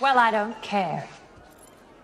Well, I don't care.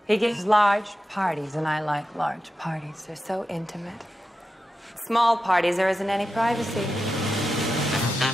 He gives large parties, and I like large parties. They're so intimate. Small parties, there isn't any privacy.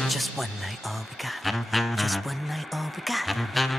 Just one night, all we got. Just one night, all we got.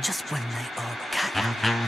Just one night, all we got.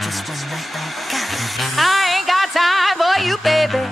Just one night, all we got. I ain't got time for you, baby.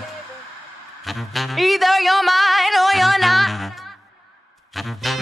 Either you're mine or you're not.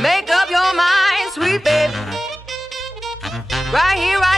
Make up your mind, sweet baby. Right here, right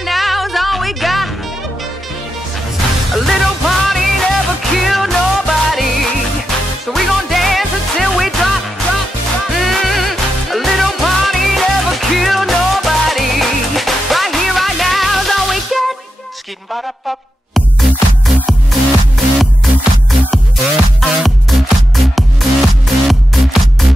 get. I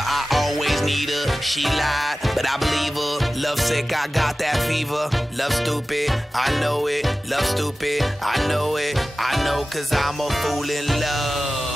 I always need her. She lied, but I believe her. Love sick, I got that fever. Love stupid, I know it. Love stupid, I know it. I know, cause I'm a fool in love.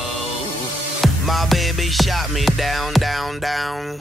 My baby shot me down, down, down.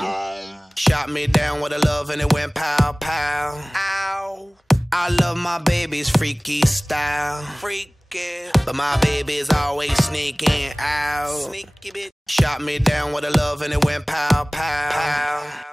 Shot me down with a love and it went pow, pow. Ow. I love my baby's freaky style. Freaky. But my baby's always sneaking out. Sneaky bitch. Shot me down with a love and it went pow, pow. pow.